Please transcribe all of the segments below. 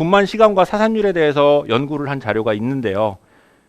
분만 시간과 사산율에 대해서 연구를 한 자료가 있는데요.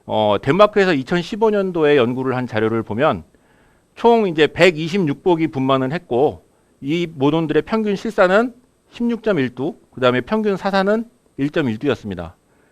어, 덴마크에서 2015년도에 연구를 한 자료를 보면 총 이제 126복이 분만을 했고 이 모돈들의 평균 실사는 16.1두, 그다음에 평균 사산은 1.1두였습니다.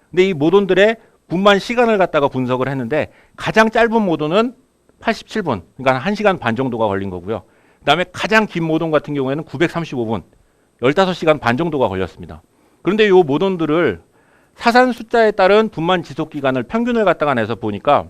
근데 이 모돈들의 분만 시간을 갖다가 분석을 했는데 가장 짧은 모돈은 87분, 그러니까 1시간 반 정도가 걸린 거고요. 그다음에 가장 긴 모돈 같은 경우에는 935분, 15시간 반 정도가 걸렸습니다. 그런데 이 모돈들을 사산 숫자에 따른 분만 지속 기간을 평균을 갖다가 내서 보니까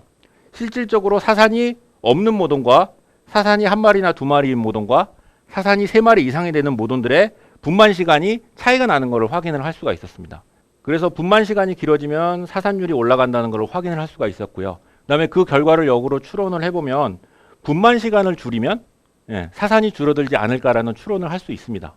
실질적으로 사산이 없는 모돈과 사산이 한 마리나 두 마리인 모돈과 사산이 세 마리 이상이 되는 모돈들의 분만 시간이 차이가 나는 것을 확인을 할 수가 있었습니다. 그래서 분만 시간이 길어지면 사산율이 올라간다는 것을 확인을 할 수가 있었고요. 그다음에 그 결과를 역으로 추론을 해보면 분만 시간을 줄이면 예, 사산이 줄어들지 않을까라는 추론을 할 수 있습니다.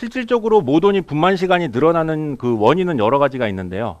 실질적으로 모돈이 분만 시간이 늘어나는 그 원인은 여러 가지가 있는데요.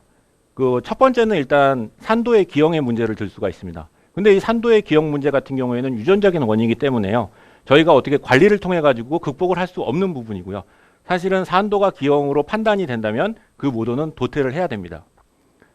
그 첫 번째는 일단 산도의 기형의 문제를 들 수가 있습니다. 근데 이 산도의 기형 문제 같은 경우에는 유전적인 원인이기 때문에요. 저희가 어떻게 관리를 통해 가지고 극복을 할 수 없는 부분이고요. 사실은 산도가 기형으로 판단이 된다면 그 모돈은 도태를 해야 됩니다.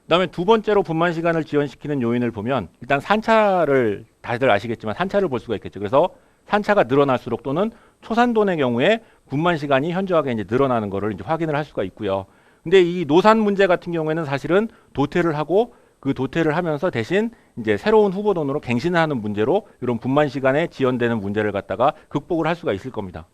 그다음에 두 번째로 분만 시간을 지연시키는 요인을 보면 일단 산차를 다들 아시겠지만 산차를 볼 수가 있겠죠. 그래서 산차가 늘어날수록 또는 초산돈의 경우에 분만 시간이 현저하게 이제 늘어나는 것을 이제 확인을 할 수가 있고요. 근데 이 노산 문제 같은 경우에는 사실은 도태를 하고 그 도태를 하면서 대신 이제 새로운 후보돈으로 갱신을 하는 문제로 이런 분만 시간에 지연되는 문제를 갖다가 극복을 할 수가 있을 겁니다.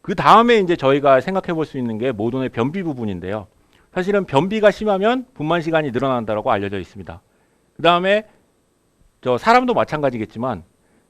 그 다음에 이제 저희가 생각해 볼 수 있는 게 모돈의 변비 부분인데요. 사실은 변비가 심하면 분만 시간이 늘어난다고 알려져 있습니다. 그 다음에 저 사람도 마찬가지겠지만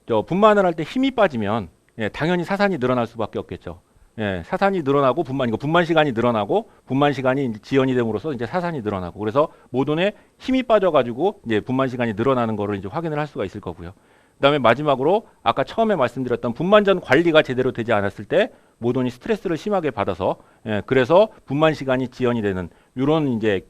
저 분만을 할 때 힘이 빠지면 예, 당연히 사산이 늘어날 수밖에 없겠죠. 예, 사산이 늘어나고 분만 이거 분만 시간이 늘어나고 분만 시간이 지연이 됨으로써 이제 사산이 늘어나고 그래서 모돈에 힘이 빠져가지고 이제 분만 시간이 늘어나는 거를 이제 확인을 할 수가 있을 거고요. 그다음에 마지막으로 아까 처음에 말씀드렸던 분만 전 관리가 제대로 되지 않았을 때 모돈이 스트레스를 심하게 받아서 예, 그래서 분만 시간이 지연이 되는 이런 이제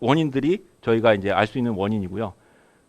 원인들이 저희가 이제 알 수 있는 원인이고요.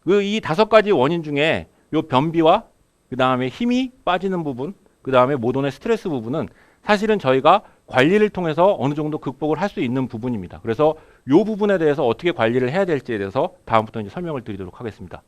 그 이 다섯 가지 원인 중에 요 변비와 그 다음에 힘이 빠지는 부분, 그 다음에 모돈의 스트레스 부분은 사실은 저희가 관리를 통해서 어느 정도 극복을 할 수 있는 부분입니다. 그래서 요 부분에 대해서 어떻게 관리를 해야 될지에 대해서 다음부터 이제 설명을 드리도록 하겠습니다.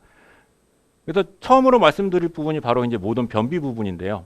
그래서 처음으로 말씀드릴 부분이 바로 이제 모돈 변비 부분인데요.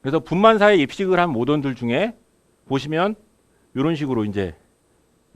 그래서 분만사에 입식을 한 모돈들 중에 보시면 이런 식으로 이제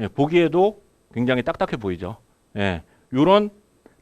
예, 보기에도 굉장히 딱딱해 보이죠. 예, 이런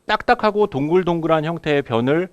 딱딱하고 동글동글한 형태의 변을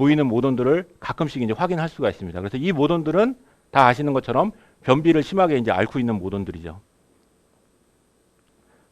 보이는 모돈들을 가끔씩 이제 확인할 수가 있습니다. 그래서 이 모돈들은 다 아시는 것처럼 변비를 심하게 이제 앓고 있는 모돈들이죠.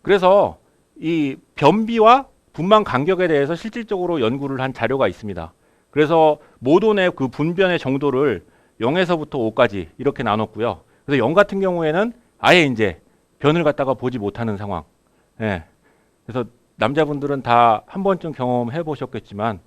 그래서 이 변비와 분만 간격에 대해서 실질적으로 연구를 한 자료가 있습니다. 그래서 모돈의 그 분변의 정도를 0에서부터 5까지 이렇게 나눴고요. 그래서 0 같은 경우에는 아예 이제 변을 갖다가 보지 못하는 상황. 예. 그래서 남자분들은 다 한 번쯤 경험해 보셨겠지만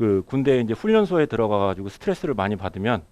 그 군대 이제 훈련소에 들어가 가지고 스트레스를 많이 받으면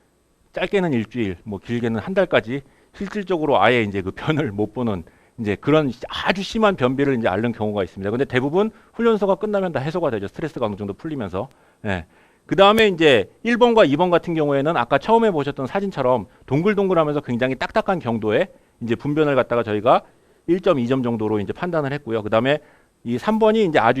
짧게는 일주일, 뭐 길게는 한 달까지 실질적으로 아예 이제 그 변을 못 보는 이제 그런 아주 심한 변비를 이제 앓는 경우가 있습니다. 근데 대부분 훈련소가 끝나면 다 해소가 되죠. 스트레스가 어느 정도 풀리면서. 예. 그 다음에 이제 1번과 2번 같은 경우에는 아까 처음에 보셨던 사진처럼 동글동글하면서 굉장히 딱딱한 경도의 이제 분변을 갖다가 저희가 1.2점 정도로 이제 판단을 했고요. 그 다음에 이 3번이 이제 아주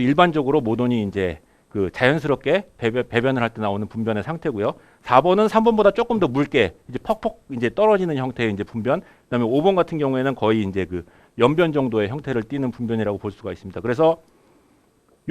일반적으로 모돈이 이제 그 자연스럽게 배변, 배변 을 할 때 나오는 분변의 상태고요. 4번은 3번보다 조금 더 묽게 이제 퍽퍽 이제 떨어지는 형태의 이제 분변. 그다음에 5번 같은 경우에는 거의 이제 그 연변 정도의 형태를 띠는 분변이라고 볼 수가 있습니다. 그래서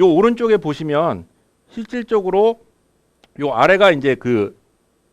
요 오른쪽에 보시면 실질적으로 요 아래가 이제 그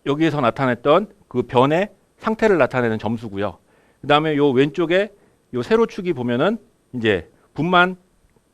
여기에서 나타냈던 그 변의 상태를 나타내는 점수고요. 그다음에 요 왼쪽에 요 세로축이 보면은 이제 분만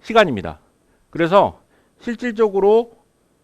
시간입니다. 그래서 실질적으로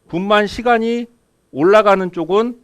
분만 시간이 올라가는 쪽은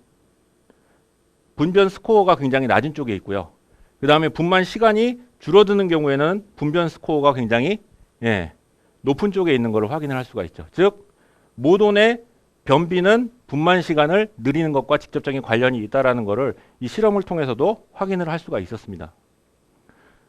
분변 스코어가 굉장히 낮은 쪽에 있고요. 그 다음에 분만 시간이 줄어드는 경우에는 분변 스코어가 굉장히 예, 높은 쪽에 있는 것을 확인을 할 수가 있죠. 즉 모돈의 변비는 분만 시간을 느리는 것과 직접적인 관련이 있다라는 것을 이 실험을 통해서도 확인을 할 수가 있었습니다.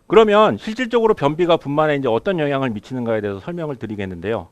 그러면 실질적으로 변비가 분만에 이제 어떤 영향을 미치는가에 대해서 설명을 드리겠는데요.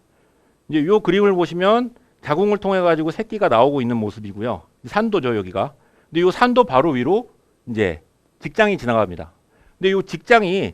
이제 이 그림을 보시면 자궁을 통해 가지고 새끼가 나오고 있는 모습이고요. 산도죠 여기가. 근데 이 산도 바로 위로 이제 직장이 지나갑니다. 근데 이 직장이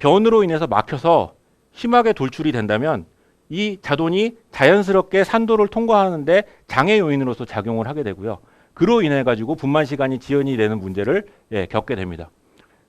변으로 인해서 막혀서 심하게 돌출이 된다면 이 자돈이 자연스럽게 산도를 통과하는데 장애 요인으로서 작용을 하게 되고요. 그로 인해 가지고 분만 시간이 지연이 되는 문제를 예, 겪게 됩니다.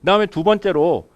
그다음에 두 번째로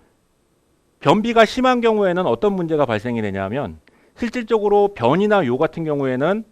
변비가 심한 경우에는 어떤 문제가 발생이 되냐면 실질적으로 변이나 요 같은 경우에는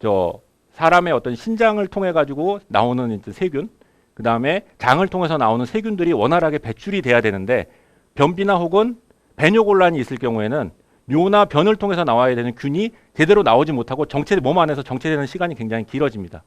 저 사람의 어떤 신장을 통해 가지고 나오는 세균, 그 다음에 장을 통해서 나오는 세균들이 원활하게 배출이 돼야 되는데 변비나 혹은 배뇨 곤란이 있을 경우에는 뇨나 변을 통해서 나와야 되는 균이 제대로 나오지 못하고 정체 몸 안에서 정체되는 시간이 굉장히 길어집니다.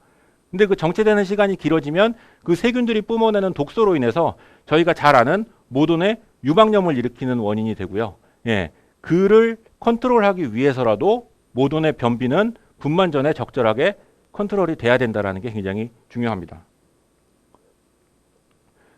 근데 그 정체되는 시간이 길어지면 그 세균들이 뿜어내는 독소로 인해서 저희가 잘 아는 모돈의 유방염을 일으키는 원인이 되고요. 예. 그를 컨트롤하기 위해서라도 모돈의 변비는 분만 전에 적절하게 컨트롤이 돼야 된다라는 게 굉장히 중요합니다.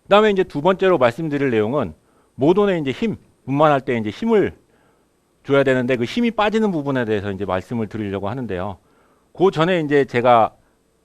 그다음에 이제 두 번째로 말씀드릴 내용은 모돈의 이제 힘, 분만할 때 이제 힘을 줘야 되는데 그 힘이 빠지는 부분에 대해서 이제 말씀을 드리려고 하는데요. 그 전에 이제 제가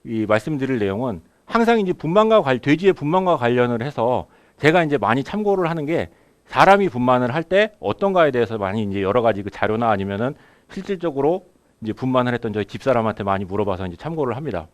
이 말씀드릴 내용은 항상 이제 분만과 관 돼지의 분만과 관련을 해서 제가 이제 많이 참고를 하는 게 사람이 분만을 할 때 어떤가에 대해서 많이 이제 여러 가지 그 자료나 아니면은 실질적으로 이제 분만을 했던 저희 집사람한테 많이 물어봐서 이제 참고를 합니다.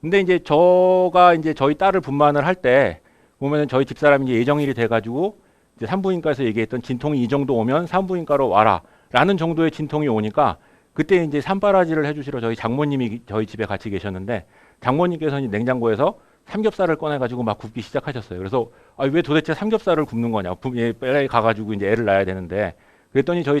근데 이제 저가 이제 저희 딸을 분만을 할 때 보면은 저희 집사람이 이제 예정일이 돼가지고 이제 산부인과에서 얘기했던 진통이 이 정도 오면 산부인과로 와라라는 정도의 진통이 오니까 그때 이제 산바라지를 해주시러 저희 장모님이 저희 집에 같이 계셨는데 장모님께서는 냉장고에서 삼겹살을 꺼내가지고 막 굽기 시작하셨어요. 그래서 아, 왜 도대체 삼겹살을 굽는 거냐? 부- 예, 빨리 가가지고 이제 애를 낳아야 되는데 그랬더니 저희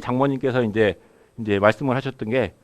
장모님께서 이제 이제 말씀을 하셨던 게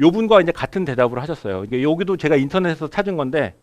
요분과 이제 같은 대답을 하셨어요. 이게 여기도 제가 인터넷에서 찾은 건데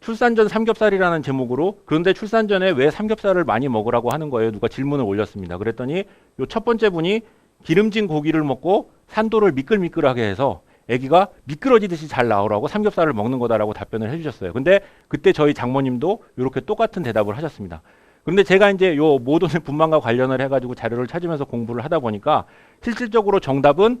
출산 전 삼겹살이라는 제목으로 그런데 출산 전에 왜 삼겹살을 많이 먹으라고 하는 거예요? 누가 질문을 올렸습니다. 그랬더니 요 첫 번째 분이 기름진 고기를 먹고 산도를 미끌미끌하게 해서 아기가 미끄러지듯이 잘 나오라고 삼겹살을 먹는 거다라고 답변을 해주셨어요. 근데 그때 저희 장모님도 이렇게 똑같은 대답을 하셨습니다. 그런데 제가 이제 요 모돈의 분만과 관련을 해가지고 자료를 찾으면서 공부를 하다 보니까 실질적으로 정답은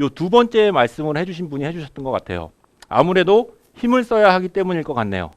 요 두 번째 말씀을 해주신 분이 해주셨던 것 같아요. 아무래도 힘을 써야 하기 때문일 것 같네요.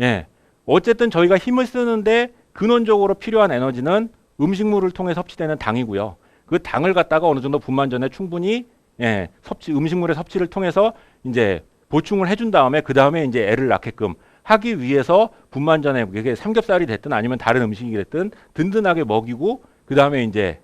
예. 어쨌든 저희가 힘을 쓰는데 근원적으로 필요한 에너지는 음식물을 통해 섭취되는 당이고요. 그 당을 갖다가 어느 정도 분만 전에 충분히 예, 섭취 음식물의 섭취를 통해서 이제 보충을 해준 다음에 그 다음에 이제 애를 낳게끔 하기 위해서 분만 전에 이게 삼겹살이 됐든 아니면 다른 음식이 됐든 든든하게 먹이고 그 다음에 이제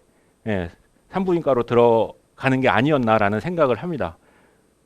예, 산부인과로 들어가는 게 아니었나라는 생각을 합니다.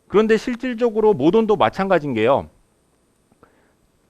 그런데 실질적으로 모돈도 마찬가지인 게요.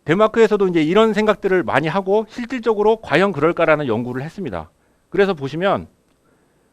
덴마크에서도 이제 이런 생각들을 많이 하고 실질적으로 과연 그럴까라는 연구를 했습니다. 그래서 보시면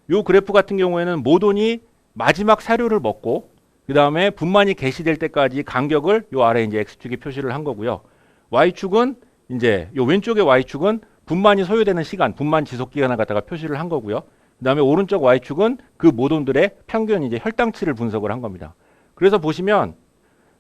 요 그래프 같은 경우에는 모돈이 마지막 사료를 먹고 그 다음에 분만이 개시될 때까지 간격을 요 아래 이제 x축에 표시를 한 거고요. y축은 이제 요 왼쪽의 y축은 분만이 소요되는 시간, 분만 지속 기간을 갖다가 표시를 한 거고요. 그 다음에 오른쪽 y축은 그 모돈들의 평균 이제 혈당치를 분석을 한 겁니다. 그래서 보시면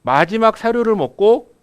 마지막 사료를 먹고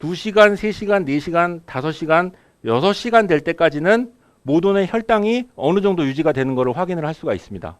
2시간, 3시간, 4시간, 5시간, 6시간 될 때까지는 모돈의 혈당이 어느 정도 유지가 되는 것을 확인을 할 수가 있습니다.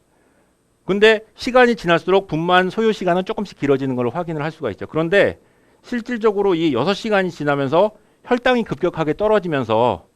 근데 시간이 지날수록 분만 소요 시간은 조금씩 길어지는 걸 확인을 할 수가 있죠. 그런데 실질적으로 이 6시간이 지나면서 혈당이 급격하게 떨어지면서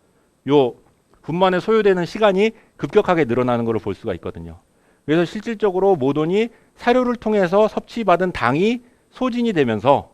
요 분만에 소요되는 시간이 급격하게 늘어나는 것을 볼 수가 있거든요. 그래서 실질적으로 모돈이 사료를 통해서 섭취받은 당이 소진이 되면서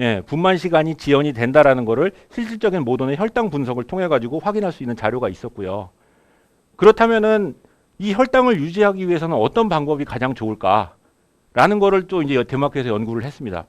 예, 분만 시간이 지연이 된다라는 것을 실질적인 모돈의 혈당 분석을 통해 가지고 확인할 수 있는 자료가 있었고요. 그렇다면은 이 혈당을 유지하기 위해서는 어떤 방법이 가장 좋을까라는 거를 또 이제 덴마크에서 연구를 했습니다.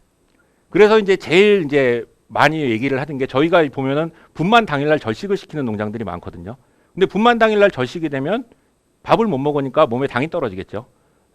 그래서 이제 제일 이제 많이 얘기를 하던 게 저희가 보면은 분만 당일날 절식을 시키는 농장들이 많거든요. 근데 분만 당일날 절식이 되면 밥을 못 먹으니까 몸에 당이 떨어지겠죠.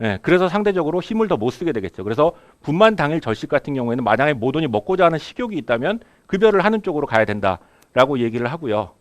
예, 그래서 상대적으로 힘을 더 못 쓰게 되겠죠. 그래서 분만 당일 절식 같은 경우에는 만약에 모돈이 먹고자 하는 식욕이 있다면 급여를 하는 쪽으로 가야 된다라고 얘기를 하고요.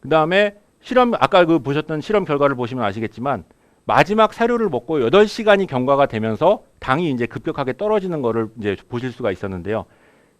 그 다음에 실험 아까 그 보셨던 실험 결과를 보시면 아시겠지만 마지막 사료를 먹고 8시간이 경과가 되면서 당이 이제 급격하게 떨어지는 거를 이제 보실 수가 있었는데요.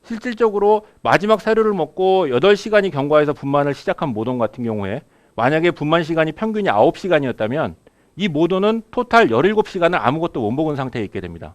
실질적으로 마지막 사료를 먹고 8시간이 경과해서 분만을 시작한 모돈 같은 경우에 만약에 분만 시간이 평균이 9시간이었다면 이 모돈은 토탈 17시간을 아무것도 못 먹은 상태에 있게 됩니다.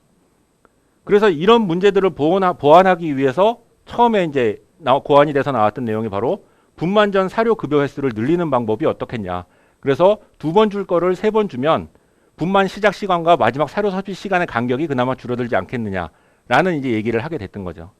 그래서 이런 문제들을 보완하, 보완하기 위해서 처음에 이제 나, 고안이 돼서 나왔던 내용이 바로 분만 전 사료 급여 횟수를 늘리는 방법이 어떻겠냐. 그래서 두 번 줄 거를 세 번 주면 분만 시작 시간과 마지막 사료 섭취 시간의 간격이 그나마 줄어들지 않겠느냐라는 이제 얘기를 하게 됐던 거죠.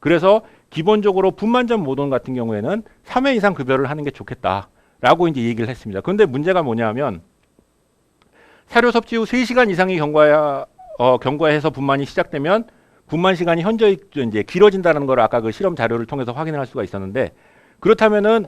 그래서 기본적으로 분만 전 모돈 같은 경우에는 3회 이상 급여를 하는 게 좋겠다라고 이제 얘기를 했습니다. 그런데 문제가 뭐냐면 사료 섭취 후 3시간 이상이 경과야 어, 경과해서 분만이 시작되면 분만 시간이 현저히 이제 길어진다는 걸 아까 그 실험 자료를 통해서 확인을 할 수가 있었는데 그렇다면은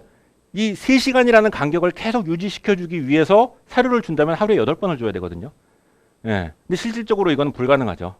이 3시간이라는 간격을 계속 유지시켜 주기 위해서 사료를 준다면 하루에 8번을 줘야 되거든요. 예. 근데 실질적으로 이건 불가능하죠.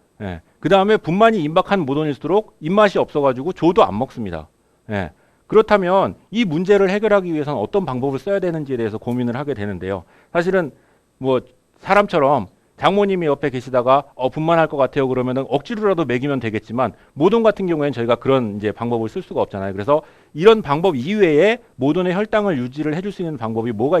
예. 그다음에 분만이 임박한 모돈일수록 입맛이 없어 가지고 줘도 안 먹습니다. 예. 그렇다면 이 문제를 해결하기 위해서는 어떤 방법을 써야 되는지에 대해서 고민을 하게 되는데요. 사실은 뭐 사람처럼 장모님이 옆에 계시다가 어 분만할 것 같아요 그러면은 억지로라도 먹이면 되겠지만 모돈 같은 경우에는 저희가 그런 이제 방법을 쓸 수가 없잖아요. 그래서 이런 방법 이외에 모돈의 혈당을 유지를 해줄 수 있는 방법이 뭐가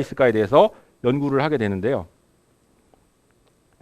있을까에 대해서 연구를 하게 되는데요.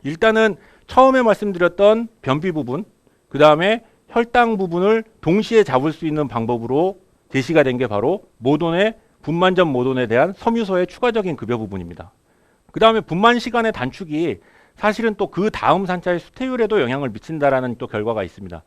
일단은 처음에 말씀드렸던 변비 부분, 그 다음에 혈당 부분을 동시에 잡을 수 있는 방법으로 제시가 된 게 바로 모돈의 분만 전 모돈에 대한 섬유소의 추가적인 급여 부분입니다. 그 다음에 분만 시간의 단축이 사실은 또 그 다음 산차의 수태율에도 영향을 미친다라는 또 결과가 있습니다.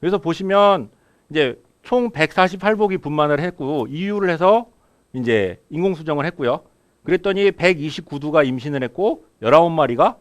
그래서 보시면 이제 총 148복이 분만을 했고 이유를 해서 이제 인공 수정을 했고요. 그랬더니 129두가 임신을 했고 19마리가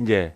이제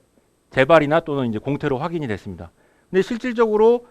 재발이나 또는 이제 공태로 확인이 됐습니다. 근데 실질적으로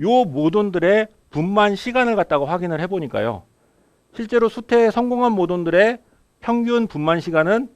요 모돈들의 분만 시간을 갖다가 확인을 해보니까요. 실제로 수태에 성공한 모돈들의 평균 분만 시간은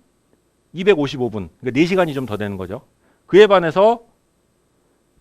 255분, 그러니까 4시간이 좀 더 되는 거죠. 그에 반해서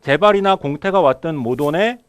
재발이나 공태가 왔던 모돈의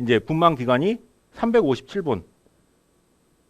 이제 분만 기간이 357분.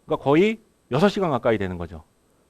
그러니까 거의 6시간 가까이 되는 거죠.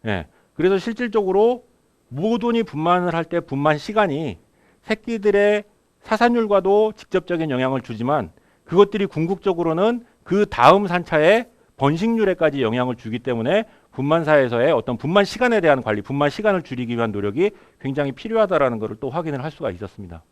예. 그래서 실질적으로 모돈이 분만을 할 때 분만 시간이 새끼들의 사산율과도 직접적인 영향을 주지만 그것들이 궁극적으로는 그 다음 산차의 번식률에까지 영향을 주기 때문에 분만사에서의 어떤 분만 시간에 대한 관리, 분만 시간을 줄이기 위한 노력이 굉장히 필요하다라는 것을 또 확인을 할 수가 있었습니다.